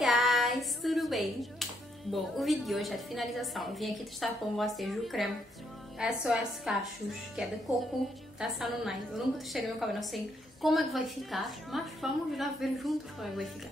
guys, tudo bem? Bom, o vídeo de hoje é de finalização. Eu vim aqui testar com vocês o creme SOS Cachos, que é de coco, da Sanonai. Eu nunca testei no meu cabelo, não sei como é que vai ficar, mas vamos lá ver juntos como é que vai ficar.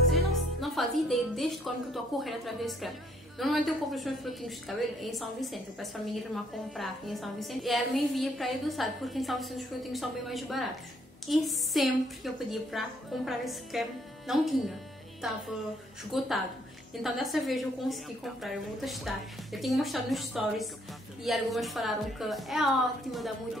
Vocês não, não fazem ideia desde quando que eu estou a correr atrás desse creme. Normalmente eu compro os meus produtinhos de cabelo em São Vicente. Eu peço para minha irmã comprar aqui em São Vicente e ela me envia para do site, porque em São Vicente os produtinhos são bem mais baratos. E sempre que eu pedia para comprar esse creme, não tinha. Estava esgotado. Então dessa vez eu consegui comprar, eu vou testar. Eu tinha mostrado nos stories e algumas falaram que é ótimo, dá muita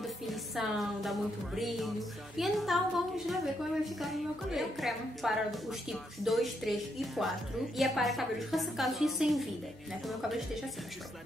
definição, dá muito brilho. E então vamos lá ver como vai ficar no meu cabelo. É um creme para os tipos 2, 3 e 4 e é para cabelos ressecados e sem vida, né? Que o meu cabelo esteja assim, mas pronto.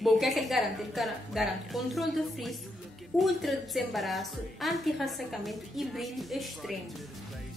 Bom, o que é que ele garante? Ele garante controle de frizz, ultra desembaraço, anti-ressecamento e brilho extremo.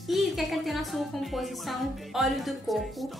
E o que é que ele tem na sua composição? Óleo de coco.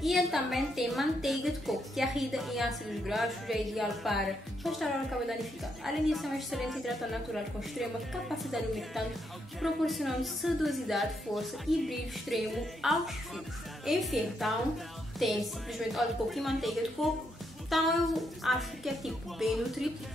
E ele também tem manteiga de coco, que arrida em ácidos graxos, é ideal para restaurar o cabelo danificado. Além disso, é um excelente hidratante natural com extrema capacidade humectante, proporcionando sedosidade, força e brilho extremo aos fios. Enfim, então, tem simplesmente óleo de coco e manteiga de coco. Então, eu acho que é tipo bem nutritivo.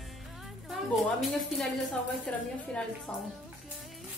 Bom, a minha finalização vai ser a minha finalização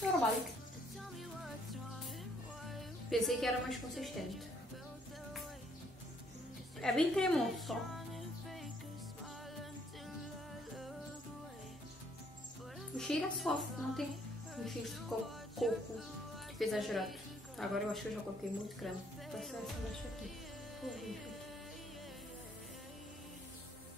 normal. Pensei que era mais consistente. É bem cremoso só. O cheiro é suave, não tem um cheiro de coco, coco tipo exagerado. Agora eu acho que eu já coloquei muito creme. Vai ser essa mecha aqui.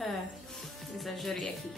É, exagerei aqui.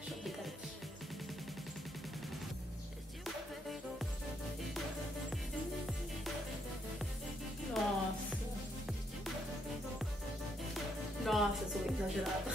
Deixa eu aplicar aqui. Nossa. Nossa, sou exagerada.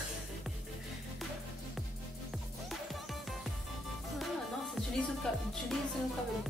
Ah, nossa, utiliza, no cabelo.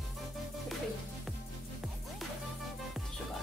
Perfeito. Deixa eu ver.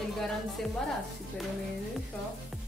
Ele garante ser barato, pelo menos, ó.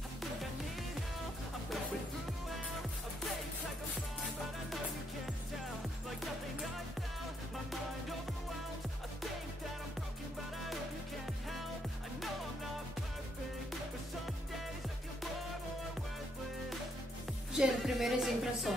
Gente, primeiras impressões.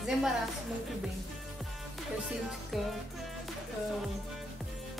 Desembaraço muito bem. Eu sinto que uh,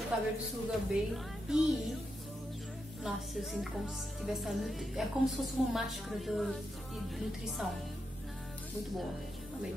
o cabelo suga bem e nossa, eu sinto como se tivesse é como se fosse uma máscara de, de nutrição. Muito boa. Amei.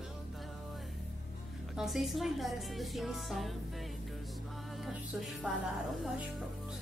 Sei se vai dar essa definição que as pessoas falaram, mas pronto.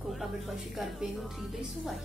Que o cabelo vai ficar bem nutrido, isso vai.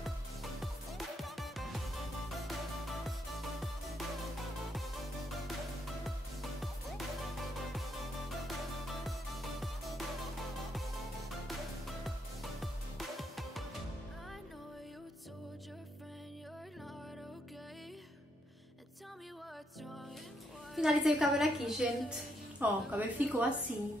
Finalizei o cabelo aqui, gente. Ó, o cabelo ficou assim.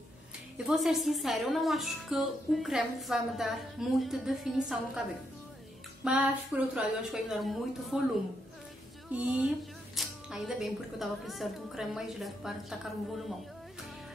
Eu vou ser sincera, eu não acho que o creme vai me dar muita definição no cabelo. Mas, por outro lado, eu acho que vai me dar muito volume. E ainda bem, porque eu tava precisando de um creme mais leve para tacar um volumão.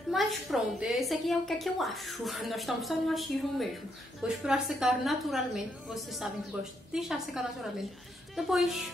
Mas pronto, esse aqui é o que é que eu acho. Nós estamos só no achismo mesmo. Vou esperar secar naturalmente. Vocês sabem que gosto de deixar secar naturalmente. Depois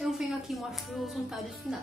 eu venho aqui e mostro o resultado final.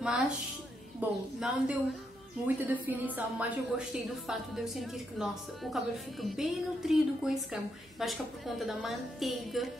Mas, bom, não deu muita definição, mas eu gostei do fato de eu sentir que, nossa, o cabelo fica bem nutrido com esse creme. Eu acho que é por conta da manteiga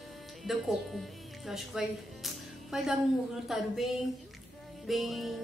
de coco. Eu acho que vai, vai dar um resultado bem, bem,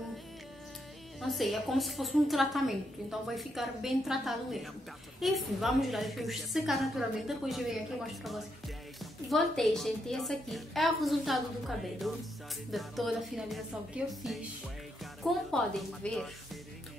não sei, é como se fosse um tratamento. Então vai ficar bem tratado mesmo. Enfim, vamos lá, deixa eu secar naturalmente. Depois eu venho aqui e mostro pra vocês. Voltei, gente. Esse aqui é o resultado do cabelo, de toda a finalização que eu fiz. Como podem ver,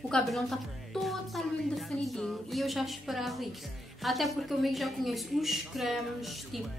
o cabelo não tá totalmente definidinho e eu já esperava isso. Até porque eu meio já conheço os cremes, tipo,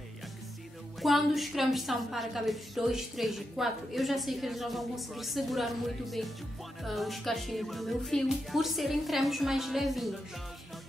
quando os cremes são para cabelos 2, 3 e 4, eu já sei que eles não vão conseguir segurar muito bem uh, os cachinhos do meu fio, por serem cremes mais levinhos.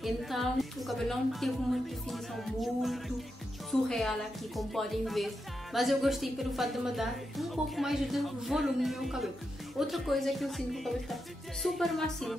Então, o cabelo não teve uma definição muito surreal aqui, como podem ver. Mas eu gostei pelo fato de me dar um pouco mais de volume no meu cabelo. Outra coisa é que eu sinto que o cabelo está super macio,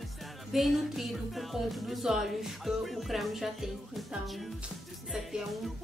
bem nutrido por conta dos óleos que o creme já tem. Então, isso aqui é um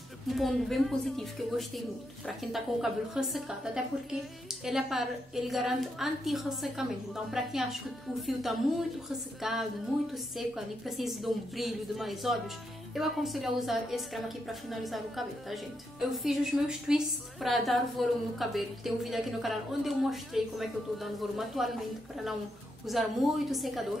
um ponto bem positivo que eu gostei muito para quem está com o cabelo ressecado, até porque ele é para ele garante anti-ressecamento. Então, para quem acha que o fio está muito ressecado, muito seco ali, precisa de um brilho, de mais olhos, eu aconselho a usar esse creme aqui para finalizar o cabelo, tá gente? Eu fiz os meus twists para dar volume no cabelo. Tem um vídeo aqui no canal onde eu mostrei como é que eu estou dando volume atualmente para não usar muito secador.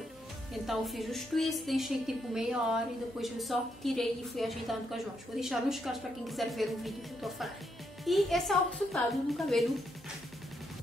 Então fiz os twists, deixei tipo meia hora e depois eu só tirei e fui ajeitando com as mãos. Vou deixar nos cards para quem quiser ver o vídeo que eu estou a falar. E esse é o resultado do cabelo.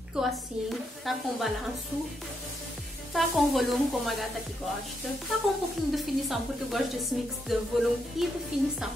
Ficou assim, tá com balanço, tá com volume como a gata que gosta, tá com um pouquinho de definição porque eu gosto desse mix de volume e definição.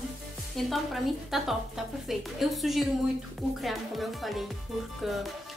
Então, pra mim, tá top, tá perfeito. Eu sugiro muito o creme, como eu falei, porque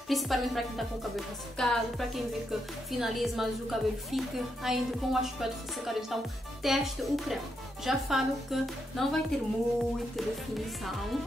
principalmente para quem tá com o cabelo ressecado, para quem vê que finaliza, mas o cabelo fica ainda com o aspecto ressecado, então teste o creme. Já falo que não vai ter muita definição,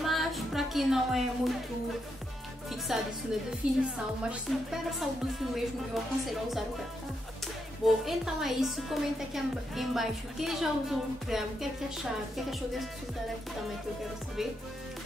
mas para quem não é muito fixado isso na definição, mas sim para a saúde do fio mesmo, eu aconselho a usar o creme, tá? Bom, então é isso. Comenta aqui embaixo quem já usou o creme, o que é que acharam, o que é que achou desse resultado aqui também que eu quero saber.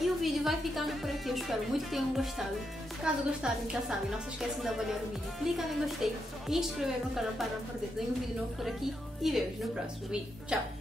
E o vídeo vai ficando por aqui. Eu espero muito que tenham gostado. Caso gostarem, já sabem, não se esqueçam de avaliar o vídeo. Clica em gostei e inscrever no canal para não perder nenhum vídeo novo por aqui. E vejo no próximo vídeo. Tchau!